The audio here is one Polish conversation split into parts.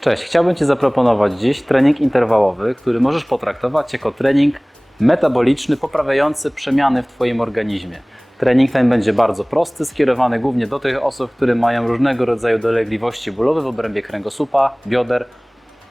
Cześć, chciałbym Ci zaproponować dziś trening interwałowy, który możesz potraktować jako trening metaboliczny poprawiający przemiany w Twoim organizmie. Trening ten będzie bardzo prosty, skierowany głównie do tych osób, które mają różnego rodzaju dolegliwości bólowe w obrębie kręgosłupa, bioder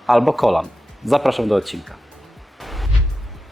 albo kolan. Zapraszam do odcinka.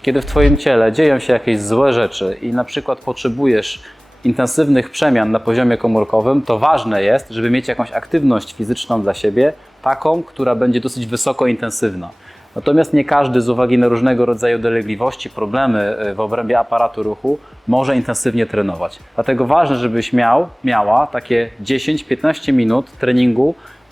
Kiedy w Twoim ciele dzieją się jakieś złe rzeczy i na przykład potrzebujesz intensywnych przemian na poziomie komórkowym, to ważne jest, żeby mieć jakąś aktywność fizyczną dla siebie, taką, która będzie dosyć wysoko intensywna. Natomiast nie każdy z uwagi na różnego rodzaju dolegliwości, problemy y, w obrębie aparatu ruchu może intensywnie trenować. Dlatego ważne, żebyś miał, miała takie 10-15 minut treningu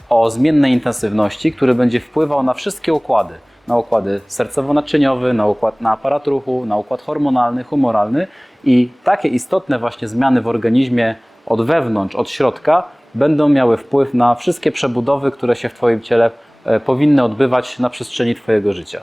o zmiennej intensywności, który będzie wpływał na wszystkie układy. Na układy sercowo-naczyniowy, na układ na aparat ruchu, na układ hormonalny, humoralny i takie istotne właśnie zmiany w organizmie od wewnątrz, od środka będą miały wpływ na wszystkie przebudowy, które się w Twoim ciele e, powinny odbywać na przestrzeni Twojego życia.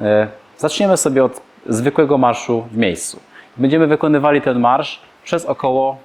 E, Zaczniemy sobie od zwykłego marszu w miejscu. Będziemy wykonywali ten marsz przez około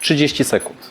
30 sekund.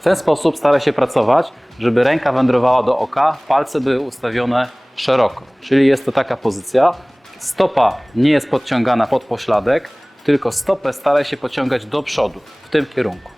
W ten sposób staraj się pracować, żeby ręka wędrowała do oka, palce były ustawione szeroko. Czyli jest to taka pozycja. Stopa nie jest podciągana pod pośladek, tylko stopę staraj się pociągać do przodu, w tym kierunku.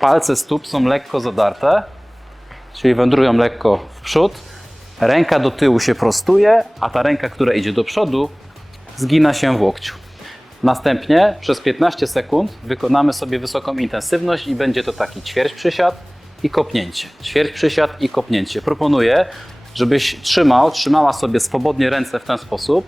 Palce stóp są lekko zadarte, czyli wędrują lekko w przód. Ręka do tyłu się prostuje, a ta ręka, która idzie do przodu, zgina się w łokciu. Następnie przez 15 sekund wykonamy sobie wysoką intensywność i będzie to taki ćwierć przysiad i kopnięcie. Ćwierć przysiad i kopnięcie. Proponuję, żebyś trzymał, trzymała sobie swobodnie ręce w ten sposób,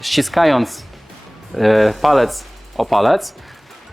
ściskając e, palec o palec,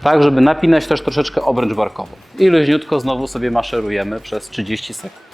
tak żeby napinać też troszeczkę obręcz barkową. I luźniutko znowu sobie maszerujemy przez 30 sekund.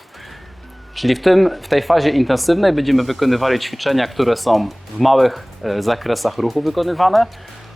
Czyli w, tym, w tej fazie intensywnej będziemy wykonywali ćwiczenia, które są w małych e, zakresach ruchu wykonywane.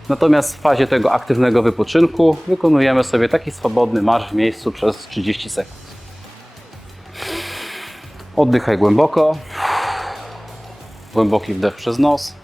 Natomiast w fazie tego aktywnego wypoczynku wykonujemy sobie taki swobodny marsz w miejscu przez 30 sekund. Oddychaj głęboko. Głęboki wdech przez nos,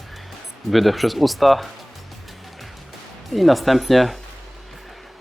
wydech przez usta. I następnie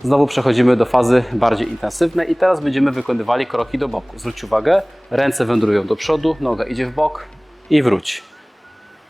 Znowu przechodzimy do fazy bardziej intensywnej i teraz będziemy wykonywali kroki do boku. Zwróć uwagę, ręce wędrują do przodu, noga idzie w bok i wróć.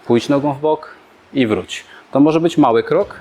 Pójdź nogą w bok i wróć. To może być mały krok.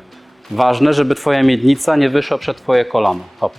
Ważne, żeby Twoja miednica nie wyszła przed Twoje kolano. Hop.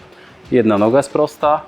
Jedna noga jest prosta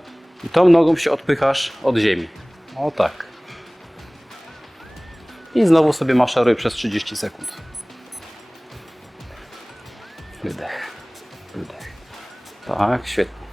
i tą nogą się odpychasz od ziemi. O tak. I znowu sobie maszeruj przez 30 sekund. Wydech. Wydech. Tak, świetnie.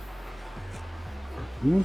Mhm.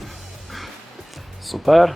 Super.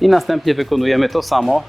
I następnie wykonujemy to samo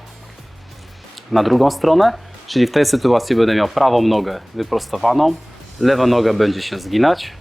na drugą stronę, czyli w tej sytuacji będę miał prawą nogę wyprostowaną, lewa noga będzie się zginać.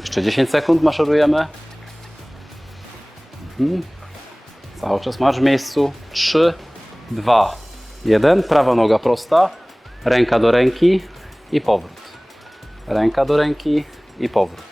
Jeszcze 10 sekund maszerujemy. Mhm. Cały czas masz w miejscu. 3, 2, 1. Prawa noga prosta, ręka do ręki i powrót ręka do ręki i powrót.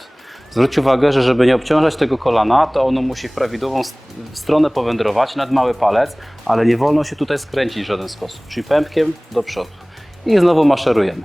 Zwróć uwagę, że żeby nie obciążać tego kolana, to ono musi w prawidłową st- stronę powędrować nad mały palec, ale nie wolno się tutaj skręcić w żaden sposób, czyli pępkiem do przodu. I znowu maszerujemy.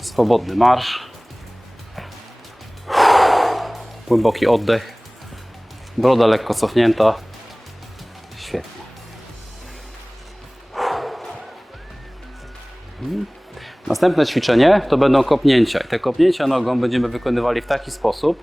Swobodny marsz. Głęboki oddech. Broda lekko cofnięta. Świetnie. Następne ćwiczenie to będą kopnięcia. I te kopnięcia nogą będziemy wykonywali w taki sposób,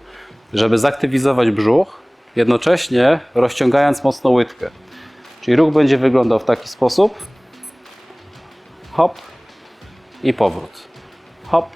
żeby zaktywizować brzuch, jednocześnie rozciągając mocno łydkę. Czyli ruch będzie wyglądał w taki sposób. Hop i powrót. Hop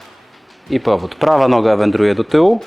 i powrót. Prawa noga wędruje do tyłu.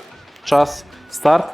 Czas, start.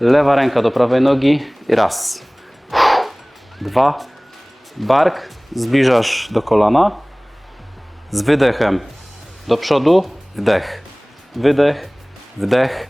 Lewa ręka do prawej nogi i raz. Dwa. Bark zbliżasz do kolana. Z wydechem do przodu, wdech, wydech, wdech,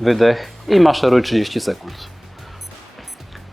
wydech i maszeruj 30 sekund.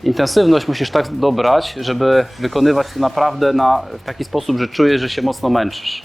Intensywność musisz tak dobrać, żeby wykonywać to naprawdę na, w taki sposób, że czujesz, że się mocno męczysz,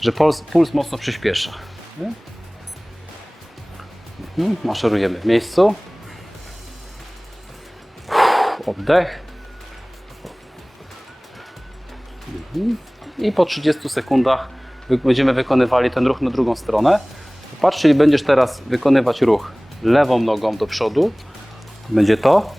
że puls, puls mocno przyspiesza. Nie? Mhm, Maszerujemy w miejscu. Oddech. i po 30 sekundach będziemy wykonywali ten ruch na drugą stronę. Patrz, czyli będziesz teraz wykonywać ruch lewą nogą do przodu. Będzie to.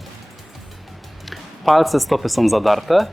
Palce stopy są zadarte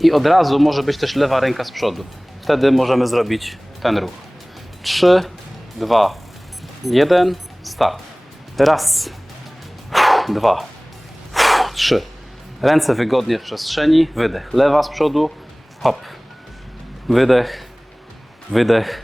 i od razu może być też lewa ręka z przodu. Wtedy możemy zrobić ten ruch. 3, 2, 1, start. Raz, dwa, trzy. Ręce wygodnie w przestrzeni, wydech. Lewa z przodu, hop. Wydech, wydech,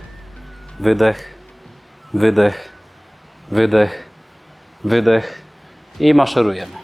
wydech, wydech, wydech, wydech i maszerujemy.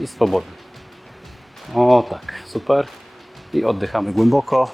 I swobodnie. O tak, super. I oddychamy głęboko.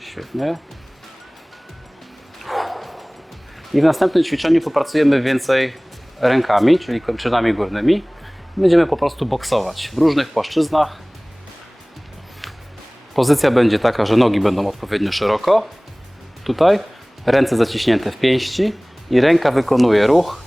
Świetnie. I w następnym ćwiczeniu popracujemy więcej rękami, czyli kończynami górnymi. Będziemy po prostu boksować w różnych płaszczyznach. Pozycja będzie taka, że nogi będą odpowiednio szeroko. Tutaj ręce zaciśnięte w pięści i ręka wykonuje ruch.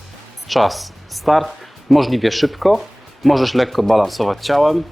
Czas, start. Możliwie szybko. Możesz lekko balansować ciałem.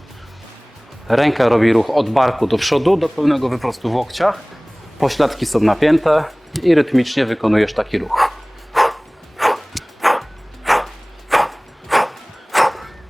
Ręka robi ruch od barku do przodu, do pełnego wyprostu w łokciach. Pośladki są napięte i rytmicznie wykonujesz taki ruch.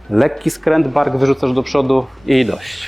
Lekki skręt, bark wyrzucasz do przodu i dość.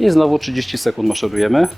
I znowu 30 sekund maszerujemy.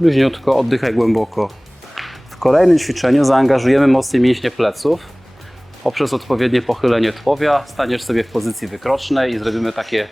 Luźniutko, oddychaj głęboko. W kolejnym ćwiczeniu zaangażujemy mocniej mięśnie pleców. Poprzez odpowiednie pochylenie tułowia staniesz sobie w pozycji wykrocznej i zrobimy takie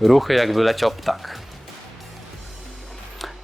ruchy, jakby leciał ptak.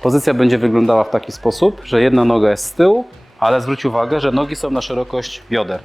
Pozycja będzie wyglądała w taki sposób, że jedna noga jest z tyłu, ale zwróć uwagę, że nogi są na szerokość bioder.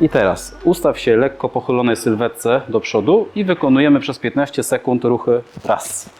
I teraz ustaw się lekko pochylonej sylwetce do przodu i wykonujemy przez 15 sekund ruchy. Raz,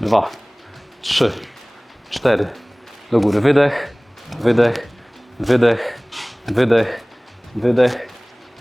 dwa, trzy, cztery. Do góry wydech, wydech, wydech, wydech, wydech,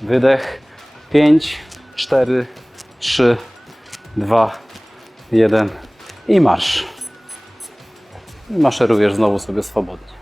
wydech. Pięć, cztery, trzy, dwa, jeden i marsz. I maszerujesz znowu sobie swobodnie.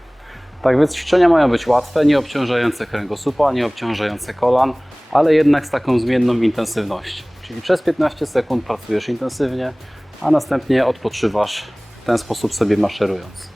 Tak więc ćwiczenia mają być łatwe, nie obciążające kręgosłupa, nie obciążające kolan, ale jednak z taką zmienną intensywnością. Czyli przez 15 sekund pracujesz intensywnie, a następnie odpoczywasz w ten sposób sobie maszerując.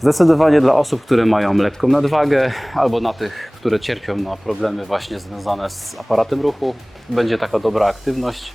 Zdecydowanie dla osób, które mają lekką nadwagę albo na tych, które cierpią na problemy właśnie związane z aparatem ruchu, będzie taka dobra aktywność,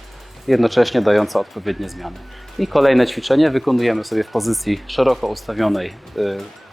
jednocześnie dająca odpowiednie zmiany. I kolejne ćwiczenie wykonujemy sobie w pozycji szeroko ustawionej y,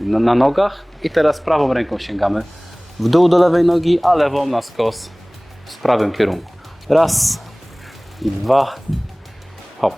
na, na nogach i teraz prawą ręką sięgamy w dół do lewej nogi, a lewą na skos w prawym kierunku. Raz i dwa, hop.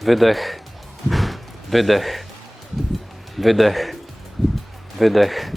Wydech, wydech, wydech, wydech,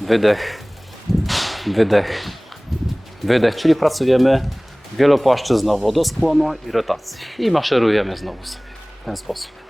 wydech, wydech, wydech, czyli pracujemy wielopłaszczyznowo do skłonu i rotacji i maszerujemy znowu sobie w ten sposób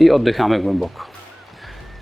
i oddychamy głęboko.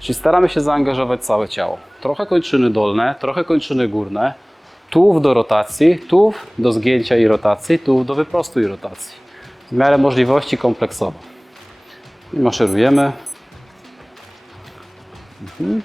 Czyli staramy się zaangażować całe ciało. Trochę kończyny dolne, trochę kończyny górne, tułów do rotacji, tułów do zgięcia i rotacji, tułów do wyprostu i rotacji. W miarę możliwości kompleksowo. I maszerujemy. Mhm.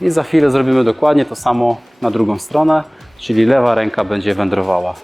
I za chwilę zrobimy dokładnie to samo na drugą stronę, czyli lewa ręka będzie wędrowała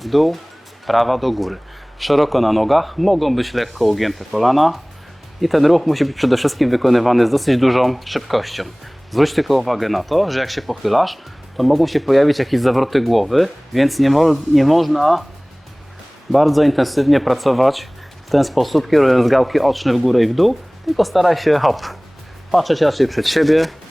w dół, prawa do góry szeroko na nogach, mogą być lekko ugięte kolana i ten ruch musi być przede wszystkim wykonywany z dosyć dużą szybkością. Zwróć tylko uwagę na to, że jak się pochylasz, to mogą się pojawić jakieś zawroty głowy, więc nie, mo nie można bardzo intensywnie pracować w ten sposób, kierując gałki oczne w górę i w dół, tylko staraj się hop, patrzeć raczej przed siebie,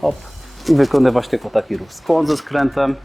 hop i wykonywać tylko taki ruch. Skłon ze skrętem,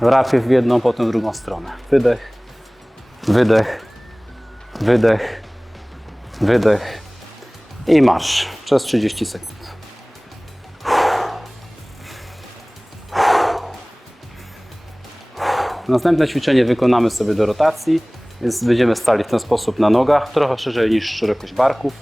rapie w jedną, potem w drugą stronę. Wydech, wydech, wydech, wydech i marsz przez 30 sekund. Następne ćwiczenie wykonamy sobie do rotacji, więc będziemy stali w ten sposób na nogach, trochę szerzej niż szerokość barków.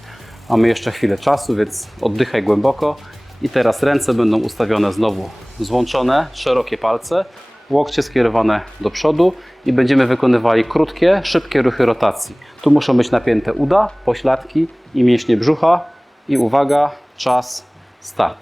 Mamy jeszcze chwilę czasu, więc oddychaj głęboko. I teraz ręce będą ustawione znowu złączone, szerokie palce, łokcie skierowane do przodu i będziemy wykonywali krótkie, szybkie ruchy rotacji. Tu muszą być napięte uda, pośladki i mięśnie brzucha. I uwaga, czas, start.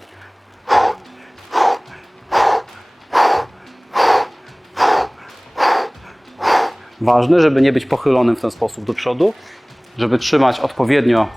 Ważne, żeby nie być pochylonym w ten sposób do przodu, żeby trzymać odpowiednio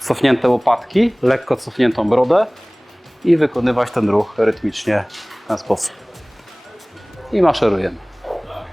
cofnięte łopatki, lekko cofniętą brodę i wykonywać ten ruch rytmicznie w ten sposób. I maszerujemy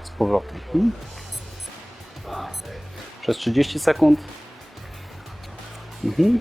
z powrotem. Mhm. Przez 30 sekund. Mhm.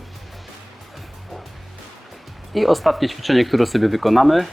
I ostatnie ćwiczenie, które sobie wykonamy,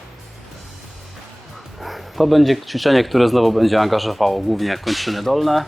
to będzie ćwiczenie, które znowu będzie angażowało głównie kończyny dolne,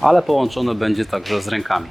ale połączone będzie także z rękami.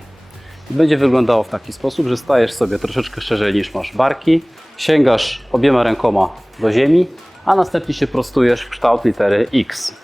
Będzie wyglądało w taki sposób, że stajesz sobie troszeczkę szerzej niż masz barki, sięgasz obiema rękoma do ziemi, a następnie się prostujesz w kształt litery X.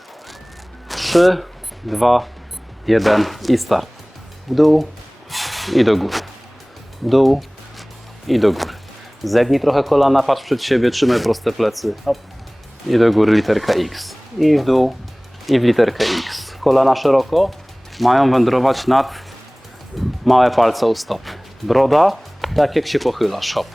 3, 2, 1 i start. W dół i do góry. W dół i do góry. Zegnij trochę kolana, patrz przed siebie, trzymaj proste plecy. Hop. I do góry literka X. I w dół, i w literkę X. Kolana szeroko mają wędrować nad małe palce u stopy. Broda, tak jak się pochylasz, hop.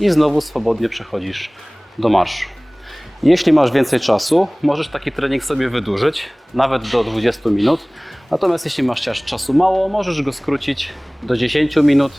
I znowu swobodnie przechodzisz do marszu. Jeśli masz więcej czasu, możesz taki trening sobie wydłużyć, nawet do 20 minut. Natomiast jeśli masz czas- czasu mało, możesz go skrócić do 10 minut.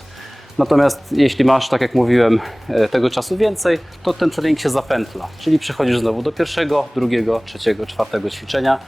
Natomiast jeśli masz, tak jak mówiłem, e, tego czasu więcej, to ten trening się zapętla. Czyli przechodzisz znowu do pierwszego, drugiego, trzeciego, czwartego ćwiczenia,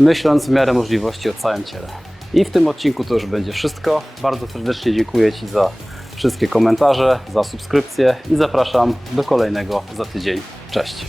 myśląc w miarę możliwości o całym ciele. I w tym odcinku to już będzie wszystko. Bardzo serdecznie dziękuję Ci za wszystkie komentarze, za subskrypcję i zapraszam do kolejnego za tydzień. Cześć!